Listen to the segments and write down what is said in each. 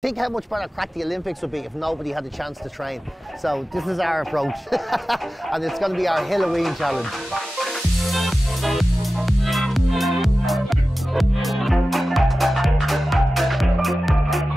Think how much better crack the Olympics would be if nobody had a chance to train. So this is our approach. and it's going to be our Halloween challenge.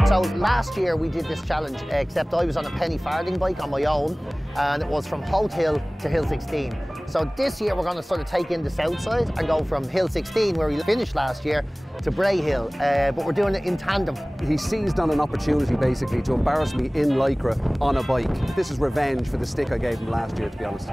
So last year we did this challenge, except I was on a penny farthing bike on my own, and it was from Howth Hill to Hill 16. So this year we're going to sort of take in the south side and go from Hill 16, where we finished last year, to Bray Hill, uh, but we're doing it in tandem. He seized on an opportunity basically to embarrass me in Lycra on a bike. This is revenge for the stick I gave him last year, to be honest.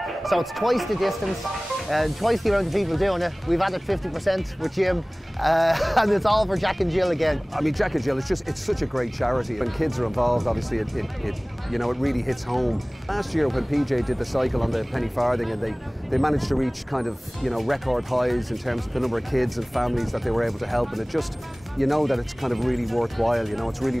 So it's twice the distance and twice the amount of people doing it. We've added 50% with Jim uh, and it's all for Jack and Jill again. I mean, Jack and Jill, it's just, it's such a great charity. When kids are involved, obviously, it, it, it, you know, it really hits home. Last year when PJ did the cycle on the penny farthing and they, they managed to reach kind of, you know, record highs in terms of the number of kids and families that they were able to help and it just, you know that it's kind of really worthwhile, you know, it's really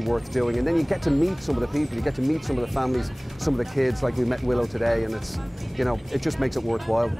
worth doing. And then you get to meet some of the people, you get to meet some of the families, some of the kids, like we met Willow today, and it's, you know, it just makes it worthwhile.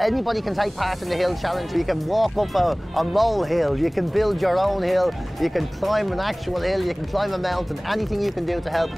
Anybody can take part in the hill challenge. You can walk up a, a mole hill, you can build your own hill, you can climb an actual hill, you can climb a mountain, anything you can do to help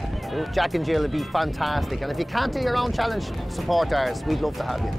Jack and Jill would be fantastic. And if you can't do your own challenge, support ours. We'd love to have you.